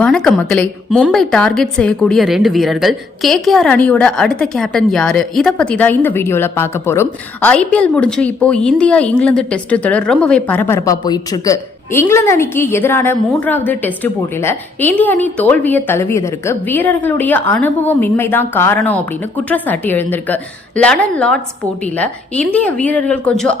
வணக்கம் மக்களே. மும்பை டார்கெட் செய்யக்கூடிய ரெண்டு வீரர்கள் கேகேஆர் அணியோட அடுத்த கேப்டன் யாரு? இதை பத்தி தான் இந்த வீடியோல பார்க்க போறோம். ஐபிஎல் முடிஞ்சு இப்போ இந்தியா இங்கிலாந்து டெஸ்ட் தொடர் ரொம்பவே பரபரப்பா போயிட்டு இருக்கு. இங்கிலாந்து அணிக்கு எதிரான மூன்றாவது டெஸ்ட் போட்டியில இந்திய அணி தோல்வியை தழுவியதற்கு வீரர்களுடைய அனுபவம் இன்மைதான் காரணம் அப்படின்னு குற்றச்சாட்டு எழுந்திருக்கு. லண்டன் லார்ட்ஸ் போட்டியில இந்திய வீரர்கள் கொஞ்சம்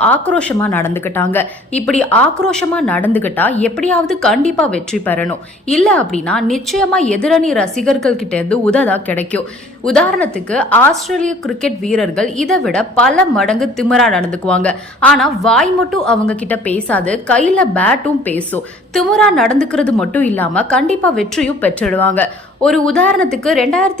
ஆக்ரோஷமா நடந்துக்கிட்டாங்க. இப்படி ஆக்ரோஷமா நடந்துகிட்டா எப்படியாவது கண்டிப்பா வெற்றி பெறணும். இல்ல அப்படின்னா நிச்சயமா எதிரணி ரசிகர்கள் கிட்ட இருந்து உததா கிடைக்கும். உதாரணத்துக்கு ஆஸ்திரேலிய கிரிக்கெட் வீரர்கள் இதை விட பல மடங்கு திமிரா நடந்துக்குவாங்க. ஆனா வாய் மட்டும் அவங்க கிட்ட பேசாது கையில பேட்டும் பேசும். திமிரா நடந்துக்கிறது மட்டும் இல்லாம கண்டிப்பா வெற்றியும் பெற்றுடுவாங்க. ஒரு உதாரணத்துக்கு ரெண்டாயிரத்தி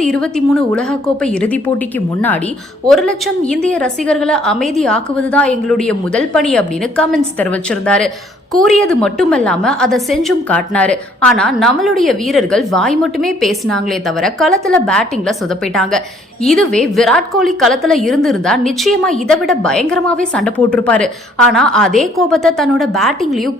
இருபத்தி மூணு உலகக்கோப்பை இறுதிப் போட்டிக்கு முன்னாடி ஒரு லட்சம் இந்திய ரசிகர்களை அமைதி ஆக்குவதுதான் எங்களுடைய முதல் பணி அப்படின்னு கமெண்ட்ஸ் தெரிவிச்சிருந்தாரு. கூறியது மட்டுமல்லாம அதை செஞ்சும் காட்டினாரு. ஆனா நம்மளுடைய வீரர்கள் வாய் மட்டுமே பேசினாங்களே தவிர களத்துல பேட்டிங்ல சொதப்பிட்டாங்க. இதுவே விராட் கோலி களத்துல இருந்திருந்தா நிச்சயமா இதை விட பயங்கரமாவே சண்டை போட்டிருப்பாரு. ஆனா அதே கோபத்தை தன்னோட பேட்டிங்லயும்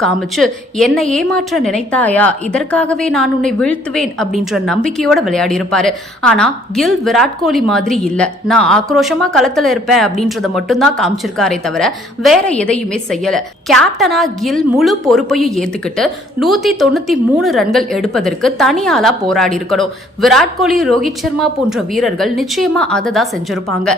காமிச்சு என்னை ஏமாற்ற நினைத்தாயா? இதற்காகவே நான் உன்னை வீழ்த்துவேன் அப்படின்ற நம்பிக்கையோட விளையாடி இருப்பாரு ஆனா கில் விராட் கோலி மாதிரி இல்ல. நான் ஆக்ரோஷமா களத்துல இருப்பேன் அப்படின்றத மட்டும்தான் காமிச்சிருக்காரே தவிர வேற எதையுமே செய்யல. கேப்டனா கில் முழு பொறுப்பையும் ஏத்துக்கிட்டு நூத்தி தொண்ணூத்தி மூணு ரன்கள் எடுப்பதற்கு தனியாளா போராடி இருக்கணும் விராட் கோலி ரோஹித் சர்மா போன்ற வீரர்கள் நிச்சயமா அதை தான் செஞ்சிருப்பாங்க.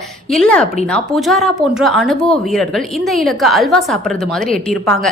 இல்ல அப்படின்னா புஜாரா போன்ற அனுபவ வீரர்கள் இந்த இலக்க அல்வா சாப்பிடுறது மாதிரி எட்டியிருப்பாங்க.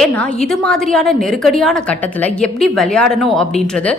ஏன்னா இது மாதிரியான நெருக்கடியான கட்டத்துல எப்படி விளையாடணும் அப்படின்றது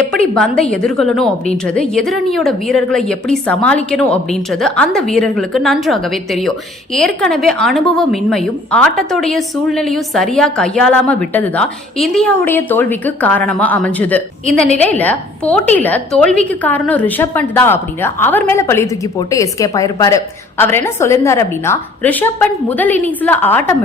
எப்படி பந்தை எதிர்கொள்ளணும் அப்படின்றது எதிரணியோட வீரர்களை எப்படி சமாளிக்கணும் அப்படின்றது அந்த வீரர்களுக்கு நன்றாகவே தெரியும். ஏற்கனவே அனுபவமின்மையும் ஆட்டத்துடைய சூழ்நிலையும் சரியா கையாளாம விட்டதுதான் இந்தியாவுடைய தோல்விக்கு காரணமா அமைஞ்சது. இந்த நிலையில போட்டியில தோல்விக்கு காரணம் ரிஷப் பண்ட் தான் அப்படின்னு அவர் மேல பழி தூக்கி போட்டு எஸ்கேப் ஆயிருப்பாரு. அவர் என்ன சொல்லியிருந்தாரு அப்படின்னா ரிஷப் பண்ட் முதல் இன்னிங்ஸ்ல ஆட்டம்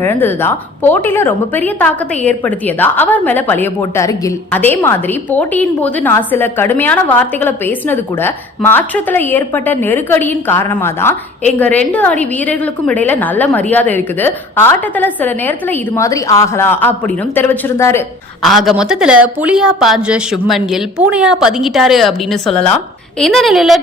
இழந்ததுதான் போட்டியில ரொம்ப பெரிய தாக்கத்தை ஏற்படுத்தியதா அவர் மேல பழிய போட்டாரு கில். அதே மாதிரி போட்டியின் போது நான் சில கடுமையான வார்த்தைகளை பேசினது கூட மாற்றத்துல ஏற்பட்ட நெருக்கடியின் காரணமா தான் எங்க ரெண்டு அணி வீரர்களுக்கும் இடையில நல்ல மரியாதை இருக்குது ஆட்டத்துல சில நேரத்துல இது மாதிரி ஆகலாம் அப்படின்னு தெரிவிச்சிருந்தாரு. ஆக மொத்தத்துல புலியா பாஞ்ச சுப்மன் கில் பூனையா பதுங்கிட்டாரு அப்படின்னு சொல்லலாம். இந்த நிலையில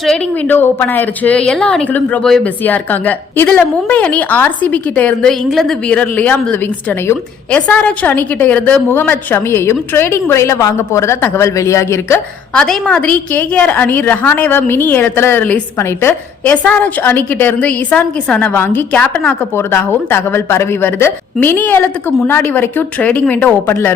ட்ரேடிங் விண்டோ ஓபன் ஆயிருச்சு. எல்லா அணிகளும் ரொம்பவே பிஸியா இருக்காங்க. இதுல மும்பை அணி ஆர்சிபி கிட்ட இருந்து இங்கிலாந்து வீரர் லியாம் லிவிங்ஸ்டனையும் எஸ்ஆர்எச் அணி கிட்ட இருந்து முகமது ஷமியையும் ட்ரேடிங் முறையில வாங்க போறதா தகவல் வெளியாகி இருக்கு. அதே மாதிரி கேகேஆர் அணி ரஹானேவ மினி ஏலத்துல ரிலீஸ் பண்ணிட்டு எஸ்ஆர்எச் அணி கிட்ட இருந்து இசான் கிசானை வாங்கி கேப்டன் ஆக்க போறதாகவும் தகவல் பரவி வருது. மினி ஏலத்துக்கு முன்னாடி வரைக்கும் ட்ரேடிங் விண்டோ ஓபன்ல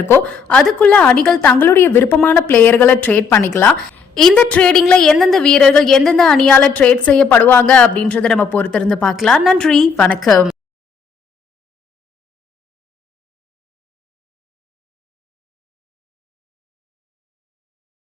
இருக்கும். அதுக்குள்ள அணிகள் தங்களுடைய விருப்பமான பிளேயர்களை ட்ரேட் பண்ணிக்கலாம். இந்த ட்ரேடிங்ல எந்தெந்த வீரர்கள் எந்தெந்த அணியால ட்ரேட் செய்யப்படுவாங்க அப்படின்றத நம்ம பொறுத்திருந்து பார்க்கலாம். நன்றி வணக்கம்.